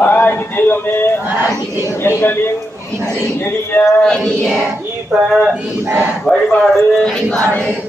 வராகி தெய்வமே. எங்களின் எளிய தீப வழிபாடு.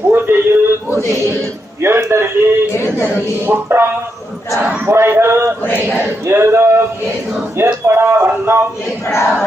பூஜையில் எழுந்தருளி. குற்றம் குறைகள் ஏதும் ஏற்படா வண்ணம்.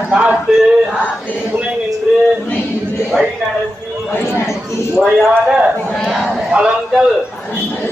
காத்து துணை நின்று வழி நடத்தி முறையாக பலன்கள்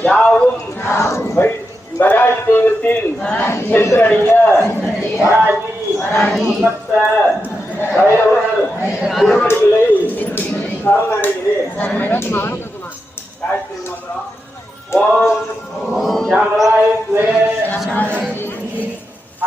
யாவும் வழி- தெய்வத்தில் சென்றடைய. வராகி உன்னத்த பைரவர் திருவடிகளை சரணடைகிறேன். காய்ச்சல் மந்திரம் ஓம் ஷாமலாய்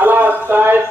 அலாஸ்தாய்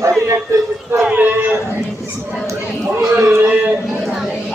பதினெட்டு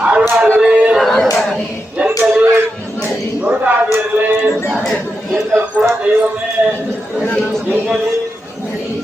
ஆழ்வார்களே எங்களே துர்காதியர்களே எங்கள் குல தெய்வமே எங்களின்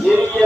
எளிய